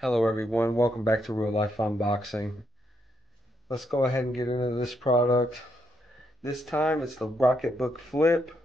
Hello everyone, welcome back to Real Life Unboxing. Let's go ahead and get into this product. This time it's the Rocketbook Flip.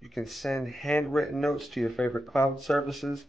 You can send handwritten notes to your favorite cloud services,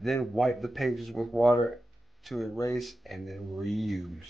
then wipe the pages with water to erase and then reuse.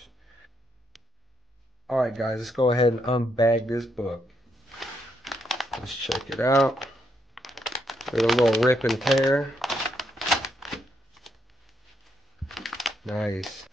Alright guys, let's go ahead and unbag this book. Let's check it out. There's a little rip and tear. Nice.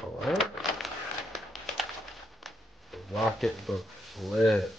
Alright. Rocketbook flip.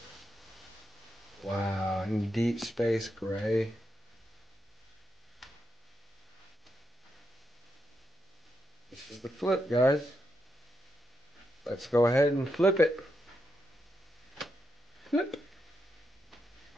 Wow, in deep space gray. This is the flip, guys. Let's go ahead and flip it. Flip.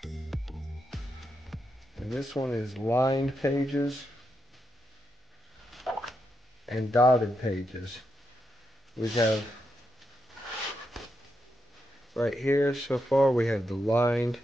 And this one is lined pages and dotted pages. We have right here so far we have the lined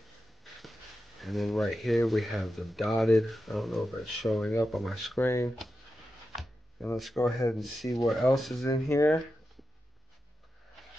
and then right here we have the dotted. I don't know if it's showing up on my screen. And let's go ahead and see what else is in here.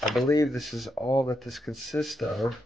I believe this is all that this consists of.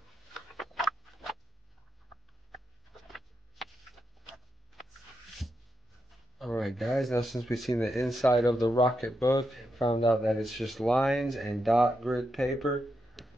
Alright guys, now since we've seen the inside of the Rocketbook, found out that it's just lines and dot grid paper,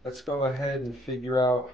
let's go ahead and figure out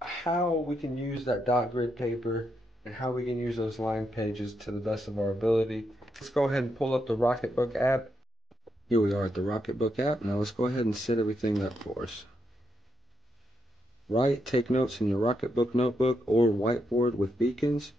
how we can use that dot grid paper and how we can use those line pages to the best of our ability. Let's go ahead and pull up the Rocketbook app. Here we are at the Rocketbook app. Now let's go ahead and set everything up for us. Write, take notes in your Rocketbook notebook or whiteboard with beacons.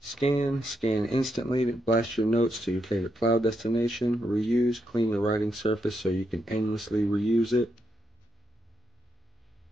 Scan, scan instantly, blast your notes to your favorite cloud destination. Reuse, clean the writing surface so you can endlessly reuse it.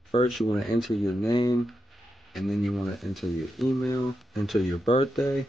First, you want to enter your name, and then you want to enter your email, enter your birthday.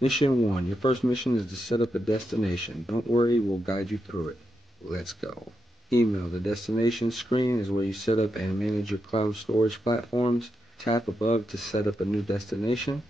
Mission 1. Your first mission is to set up a destination. Don't worry, we'll guide you through it. Let's go. Email. The destination screen is where you set up and manage your cloud storage platforms. Tap above to set up a new destination.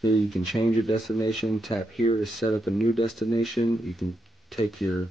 Here you can change your destination. Tap here to set up a new destination. You can take your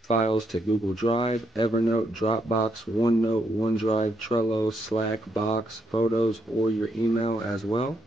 files to Google Drive, Evernote, Dropbox, OneNote, OneDrive, Trello, Slack, Box, Photos, or your email as well.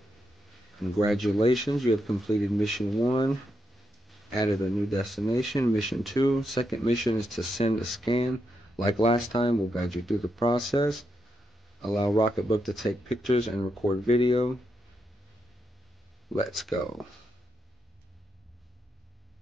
Congratulations, you have completed mission one, added a new destination. Mission two, second mission is to send a scan. Like last time, we'll guide you through the process. Allow Rocketbook to take pictures and record video. Let's go.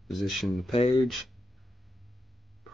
Position the page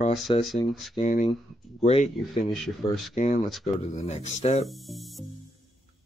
processing, scanning. Great, you finish your first scan. Let's go to the next step.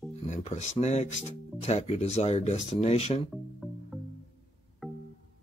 And then press next. Tap your desired destination.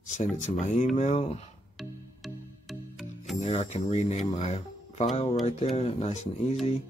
Send it to my email. And there I can rename my file right there, nice and easy.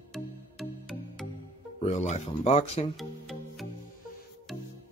Real life unboxing.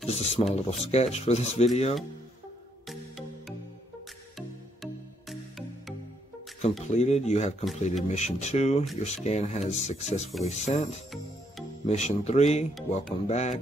Just a small little sketch for this video. completed. You have completed mission two. Your scan has successfully sent. Mission three, welcome back.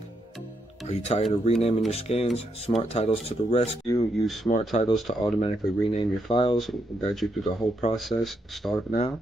Are you tired of renaming your scans? Smart Titles to the rescue. Use Smart Titles to automatically rename your files. We'll guide you through the whole process. Start now.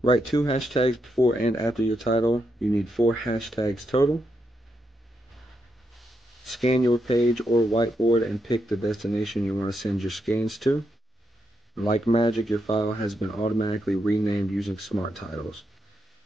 Write two hashtags before and after your title. You need four hashtags total. Scan your page or whiteboard and pick the destination you want to send your scans to. Like magic, your file has been automatically renamed using smart titles.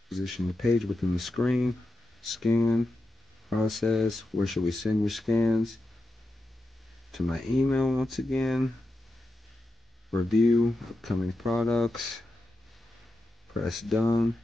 Position the page within the screen, scan, process, where should we send your scans? To my email once again, review, upcoming products, press done,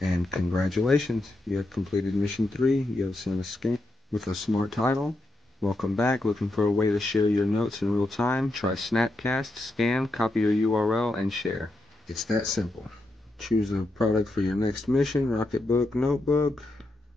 and congratulations, you have completed mission 3, you have sent a scan with a smart title. Welcome back. Looking for a way to share your notes in real time? Try Snapcast, scan, copy your URL, and share. It's that simple. Choose a product for your next mission, Rocketbook Notebook.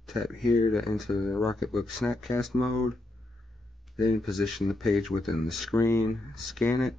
Tap here to enter the Rocketbook Snapcast mode. Then position the page within the screen, scan it,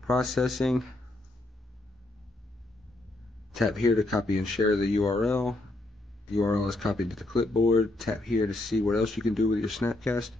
processing. Tap here to copy and share the URL. The URL is copied to the clipboard. Tap here to see what else you can do with your Snapcast.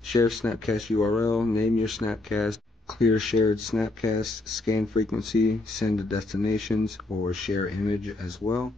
Share Snapcast URL, name your Snapcast, clear shared Snapcast, scan frequency, send to destinations, or share image as well.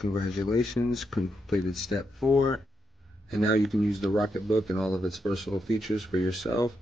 Congratulations, completed step four. And now you can use the Rocketbook and all of its versatile features for yourself.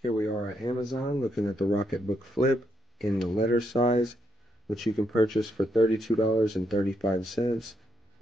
Here we are at Amazon looking at the Rocketbook Flip in the letter size, which you can purchase for $32.35.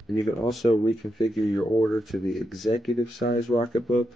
And you can also reconfigure your order to the executive size Rocketbook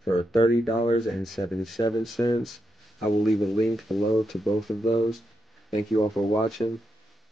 for $30.77. I will leave a link below to both of those. Thank you all for watching.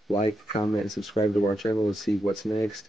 Like, comment, and subscribe to our channel to see what's next.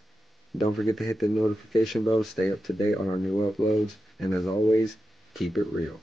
Don't forget to hit the notification bell stay up to date on our new uploads. And as always, keep it real.